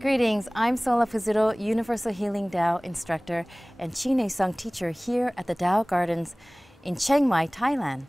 Greetings, I'm Solla Pizzuto, Universal Healing Tao instructor and Chi Nei Tsang teacher here at the Tao Gardens in Chiang Mai, Thailand.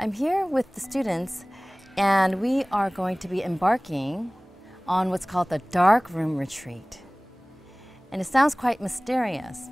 I'm here with the students and we are going to be embarking on what's called the Dark Room Retreat. And it sounds quite mysterious.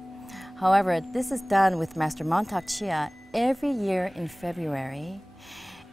However, this is done with Master Mantak Chia every year in February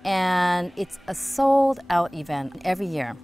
and it's a sold out event every year.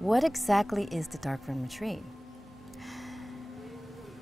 What exactly is the Dark Room Retreat?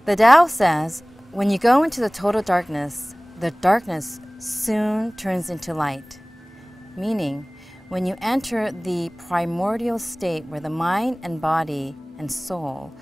The Tao says when you go into the total darkness, the darkness soon turns into light, meaning when you enter the primordial state where the mind and body and soul,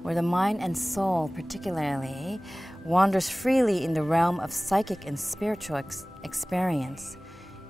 where the mind and soul particularly wanders freely in the realm of psychic and spiritual ex experience,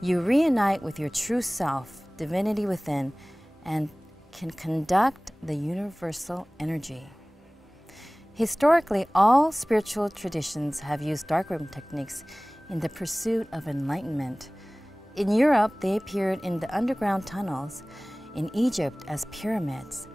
you reunite with your true self, divinity within, and can conduct the universal energy. Historically, all spiritual traditions have used darkroom techniques in the pursuit of enlightenment. In Europe, they appeared in the underground tunnels, in Egypt as pyramids,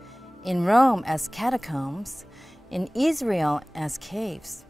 in Rome as catacombs, in Israel as caves.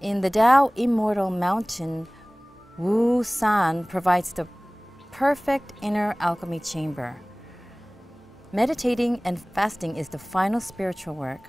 In the Tao Immortal Mountain, Wu San provides the perfect inner alchemy chamber. Meditating and fasting is the final spiritual work.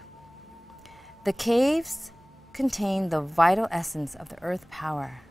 The caves contain the vital essence of the earth power.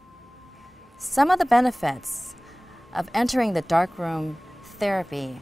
Some of the benefits of entering the dark room therapy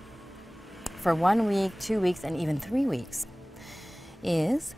for one week, two weeks, and even three weeks is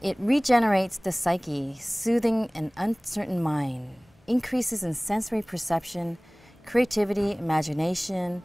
it regenerates the psyche, soothing an uncertain mind, increases in sensory perception, creativity, imagination,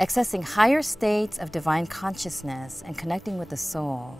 accessing higher states of divine consciousness and connecting with the soul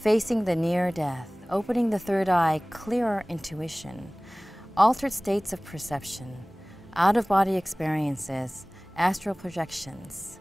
facing the near death, opening the third eye, clearer intuition, altered states of perception, out of body experiences, astral projections.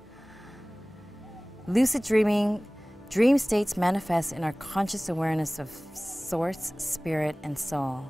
Lucid dreaming, dream states manifest in our conscious awareness of source, spirit, and soul.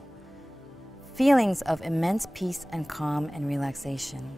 Feelings of immense peace and calm and relaxation.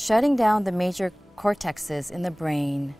Shutting down the major cortexes in the brain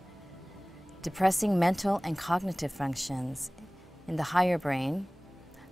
depressing mental and cognitive functions in the higher brain,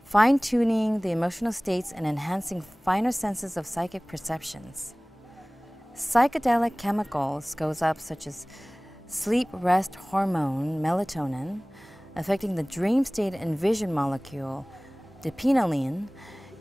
fine-tuning the emotional states and enhancing finer senses of psychic perceptions. Psychedelic chemicals goes up such as sleep rest hormone melatonin, affecting the dream state and vision molecule, dopamine,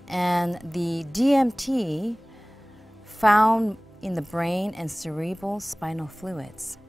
and the DMT found in the brain and cerebral spinal fluids.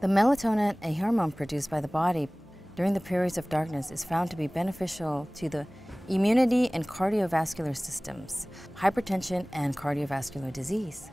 The melatonin, a hormone produced by the body during the periods of darkness, is found to be beneficial to the immunity and cardiovascular systems, hypertension and cardiovascular disease.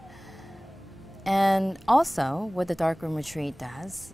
And also, what the darkroom retreat does,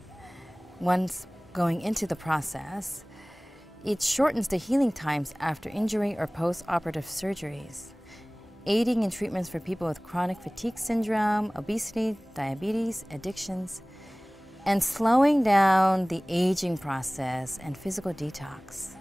once going into the process, it shortens the healing times after injury or post-operative surgeries, aiding in treatments for people with chronic fatigue syndrome, obesity, diabetes, addictions, and slowing down the aging process and physical detox.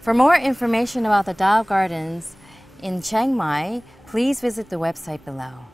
For more information about the Tao Gardens in Chiang Mai, please visit the website below.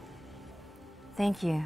Thank you.